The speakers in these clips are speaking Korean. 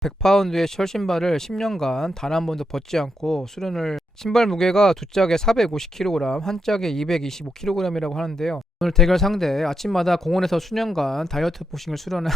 100파운드의 철 신발을 10년간 단 한 번도 벗지 않고 수련을 신발 무게가 두 짝에 450kg, 한 짝에 225kg이라고 하는데요. 오늘 대결 상대 아침마다 공원에서 수년간 다이어트 복싱을 수련한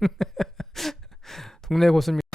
동네 고수입니다.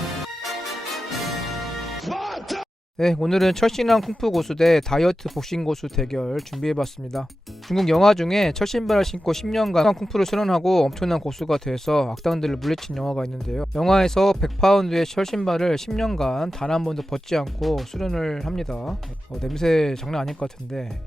네, 오늘은 철신랑 쿵푸 고수 대 다이어트 복싱 고수 대결 준비해봤습니다. 중국 영화 중에 철신발을 신고 10년간 쿵푸를 수련하고 엄청난 고수가 돼서 악당들을 물리친 영화가 있는데요. 영화에서 100파운드의 철신발을 10년간 단 한 번도 벗지 않고 수련을 합니다. 어, 냄새 장난 아닐 것 같은데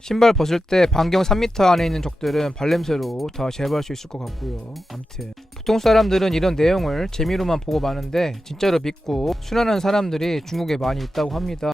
신발 벗을 때 반경 3m 안에 있는 적들은 발냄새로 다 제거할 수 있을 것 같고요. 암튼 보통 사람들은 이런 내용을 재미로만 보고 마는데 진짜로 믿고 수련한 사람들이 중국에 많이 있다고 합니다.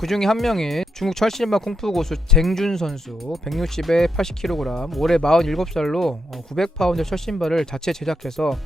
그 중에 한 명이 중국 철신발 쿵푸 고수 쟁준 선수 160에 80kg 올해 47살로 900파운드 철신발을 자체 제작해서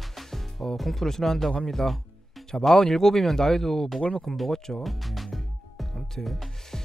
어, 쿵푸를 수련한다고 합니다. 자 47이면 나이도 먹을 만큼 먹었죠. 예. 아무튼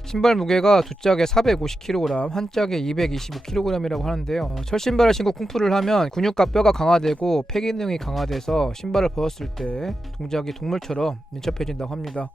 신발 무게가 두 짝에 450kg, 한 짝에 225kg이라고 하는데요. 어, 철신발을 신고 쿵푸를 하면 근육과 뼈가 강화되고 폐 기능이 강화돼서 신발을 벗었을 때 동작이 동물처럼 민첩해진다고 합니다.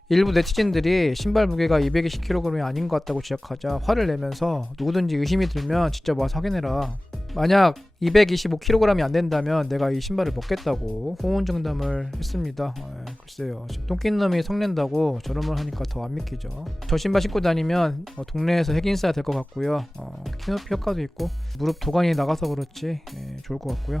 일부 네티즌들이 신발 무게가 220kg이 아닌 것 같다고 지적하자 화를 내면서 누구든지 의심이 들면 직접 와서 확인해라. 만약 225kg이 안 된다면 내가 이 신발을 먹겠다고 호언정담을 했습니다. 에, 글쎄요. 지금 똥낀 놈이 성낸다고 저런 말 하니까 더 안 믿기죠. 저 신발 신고 다니면 어, 동네에서 핵인싸 될 것 같고요. 어, 키높이 효과도 있고 무릎 도관이 나가서 그렇지 예, 좋을 것 같고요.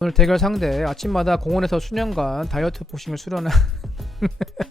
오늘 대결 상대 아침마다 공원에서 수년간 다이어트 복싱을 수련한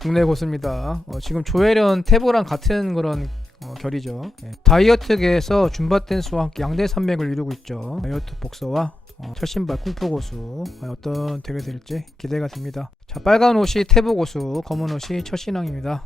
동네 고수입니다. 어, 지금 조혜련 태보랑 같은 그런 어, 결이죠. 예. 다이어트계에서 줌바 댄스와 함께 양대 산맥을 이루고 있죠. 다이어트 복서와 어, 철신발 쿵푸 고수 과연 어떤 대결이 될지 기대가 됩니다. 자 빨간 옷이 태보 고수, 검은 옷이 철신왕입니다.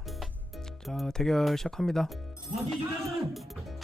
자 대결 시작합니다.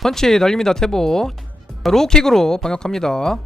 펀치 날립니다 태보. 자, 로우킥으로 방역합니다.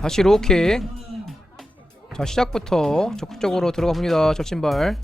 다시 로우킥. 자 시작부터 적극적으로 들어가 봅니다. 절친발.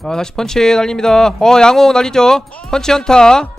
자 다시 펀치 날립니다. 어 양호 날리죠. 펀치 연타.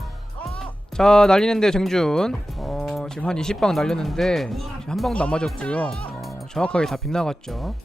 자 날리는데 정준. 어 지금 한 20방 날렸는데 한 방도 안 맞았고요. 어, 정확하게 다 빗나갔죠.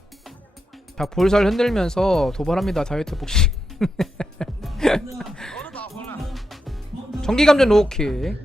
자 볼살 흔들면서 도발합니다. 다이어트 복싱. 전기 감전 로우킥.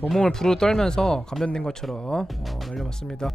온몸을 부르르 떨면서 감전된 것처럼 어, 날려봤습니다.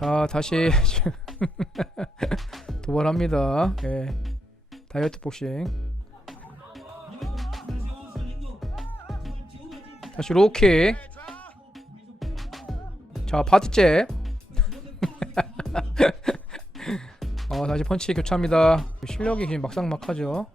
자 다시 도발합니다. 예. 다이어트 복싱. 다시 로우킥. 자 바디잽. 어 다시 펀치 교차합니다. 실력이 지금 막상막하죠.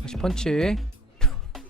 다시 펀치.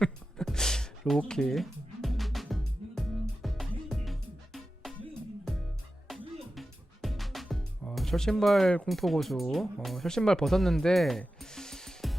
로우킥. 철신발 공포 고수. 어, 철신발 벗었는데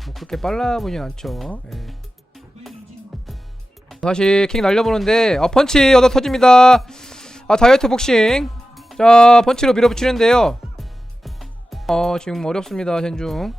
뭐 그렇게 빨라 보진 않죠. 예. 다시 킥 날려보는데 아 펀치 얻어 터집니다. 아 다이어트 복싱. 자 펀치로 밀어붙이는데요. 어 지금 어렵습니다 젠중.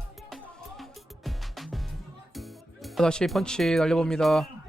다시 펀치 날려봅니다.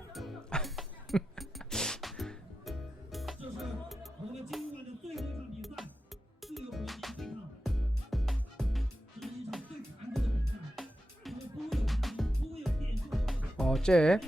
잽.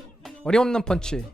어림없는 펀치.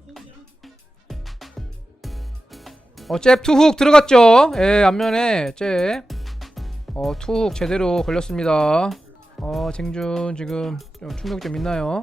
어, 잽 투훅 들어갔죠? 예, 앞면에 잽. 어, 투훅 제대로 걸렸습니다. 어, 쟁준 지금 좀 충격이 좀 있나요?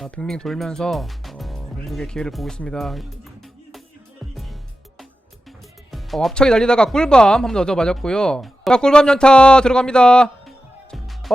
아, 빙빙 돌면서 어, 공격의 기회를 보고 있습니다. 어, 앞차기 날리다가 꿀밤 한 번 얻어 맞았고요. 자, 꿀밤 연타 들어갑니다.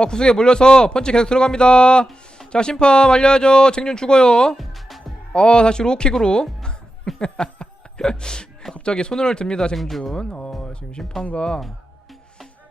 어, 구석에 몰려서 펀치 계속 들어갑니다. 자, 심판 말려야죠. 쟁준 죽어요. 어, 다시 로우킥으로. 갑자기 손을 듭니다, 쟁준. 어, 지금 심판과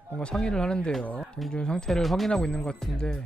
뭔가 상의를 하는데요. 쟁준 상태를 확인하고 있는 것 같은데.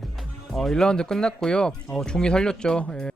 어, 1라운드 끝났고요. 어, 종이 살렸죠. 예.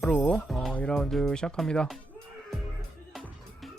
바로 어, 2라운드 시작합니다.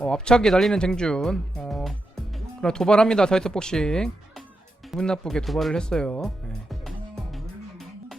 어, 앞차기 날리는 쟁준. 어, 그러나 도발합니다. 다이어트 복싱. 기분 나쁘게 도발을 했어요. 예.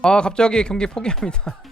아 갑자기 경기 포기합니다.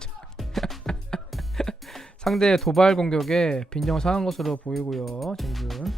상대의 도발 공격에 빈정 상한 것으로 보이고요. 쟁준.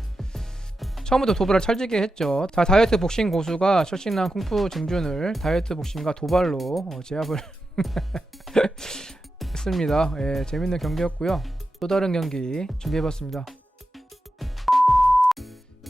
처음부터 도발을 찰지게 했죠. 자, 다이어트 복싱 고수가 철신랑 쿵푸 쟁준을 다이어트 복싱과 도발로 어, 제압을 했습니다. 예, 재밌는 경기였고요. 또 다른 경기 준비해봤습니다.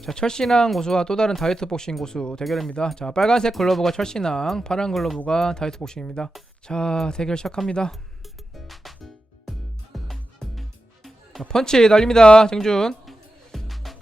자, 철신왕 고수와 또 다른 다이어트 복싱 고수 대결입니다. 자, 빨간색 글러브가 철신왕, 파란 글러브가 다이어트 복싱입니다. 자, 대결 시작합니다. 자, 펀치 날립니다. 쟁준.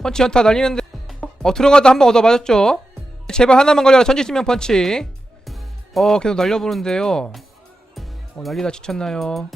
펀치 연타 날리는데 어 들어가다 한 번 얻어 맞았죠. 제발 하나만 걸려라. 천지수명 펀치. 어 계속 날려보는데요. 어 난리다 지쳤나요?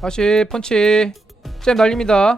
다시 펀치. 잼 날립니다.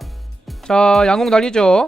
자 양홍 날리죠.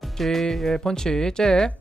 펀치, 예, 펀치, 잽.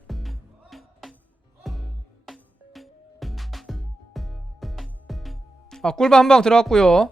아 꿀밤 한 방 들어갔고요.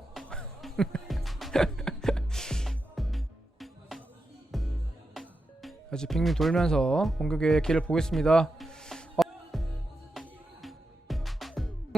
다시 빙빙 돌면서 공격의 길을 보겠습니다.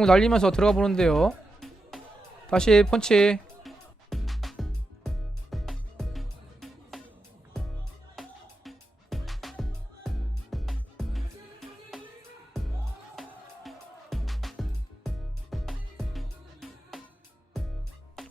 날리면서 들어가 보는데요. 다시 펀치.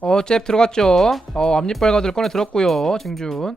어, 잽 들어갔죠. 어, 앞니빨가들 꺼내 들었고요. 쟁준.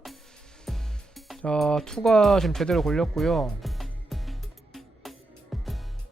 자, 투가 지금 제대로 걸렸고요.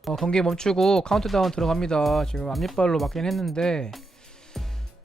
어, 경기 멈추고 카운트다운 들어갑니다. 지금 앞니빨로 맞긴 했는데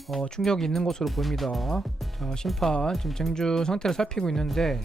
어, 충격이 있는 것으로 보입니다. 자, 심판 지금 쟁준 상태를 살피고 있는데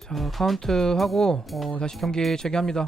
자, 카운트하고 어, 다시 경기 재개합니다.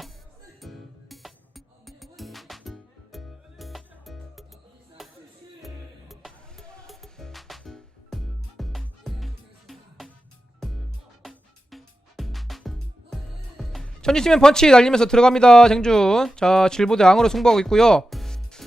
천지치면 펀치 날리면서 들어갑니다. 쟁준. 자, 질보대 앙으로 승부하고 있고요.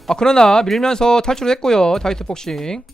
아, 그러나 밀면서 탈출했고요. 다이트 복싱.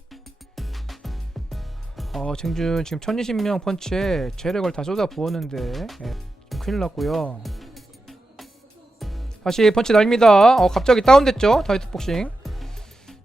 어, 쟁준 지금 1020명 펀치에 체력을 다 쏟아 부었는데 예, 좀 큰일 났고요. 다시 펀치 날립니다. 어, 갑자기 다운됐죠? 다이트 복싱.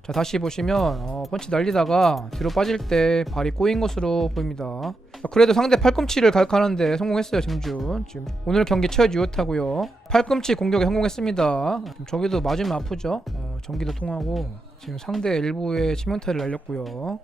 자, 다시 보시면 어, 펀치 날리다가 뒤로 빠질 때 발이 꼬인 것으로 보입니다. 자, 그래도 상대 팔꿈치를 가격하는데 성공했어요, 쟁준. 지금 오늘 경기 첫 유효타고요. 팔꿈치 공격에 성공했습니다. 좀 저기도 맞으면 아프죠? 어, 전기도 통하고 지금 상대 일부에 치명타를 날렸고요.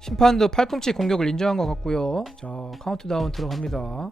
심판도 팔꿈치 공격을 인정한 것 같고요. 자, 카운트다운 들어갑니다.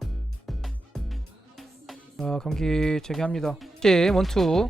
자, 경기 재개합니다. 펀치 원투.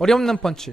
어림없는 펀치.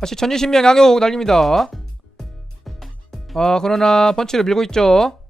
다시 전지신명 양효 날립니다. 아 그러나 펀치를 밀고 있죠.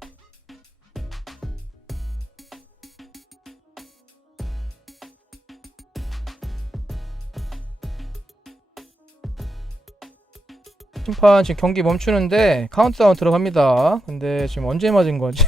심판 지금 경기 멈추는데 카운트다운 들어갑니다. 근데 지금 언제 맞은 거지?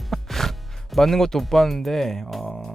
맞는 것도 못 봤는데 어...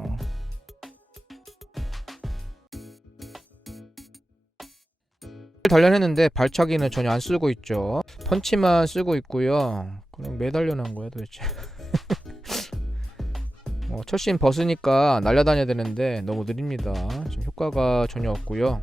단련했는데 발차기는 전혀 안 쓰고 있죠. 펀치만 쓰고 있고요. 그럼 매달려 놓은 거야 도대체. 어, 첫신 벗으니까 날아다녀야 되는데 너무 느립니다. 지금 효과가 전혀 없고요.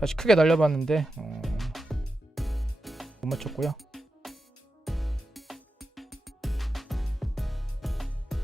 다시 크게 날려봤는데 어, 못 맞췄고요.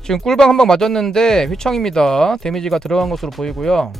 지금 꿀방 한 방 맞았는데 휘청입니다. 데미지가 들어간 것으로 보이고요.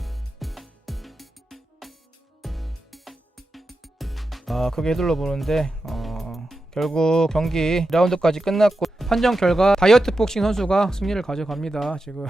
아, 크게 휘둘러 보는데 어, 결국 경기 라운드까지 끝났고 판정 결과 다이어트 복싱 선수가 승리를 가져갑니다. 지금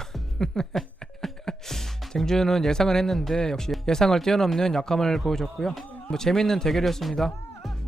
쟁주는 예상을 했는데 역시 예상을 뛰어넘는 약함을 보여줬고요. 뭐 재밌는 대결이었습니다.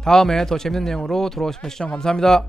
다음에 더 재밌는 내용으로 돌아오시면 시청 감사합니다.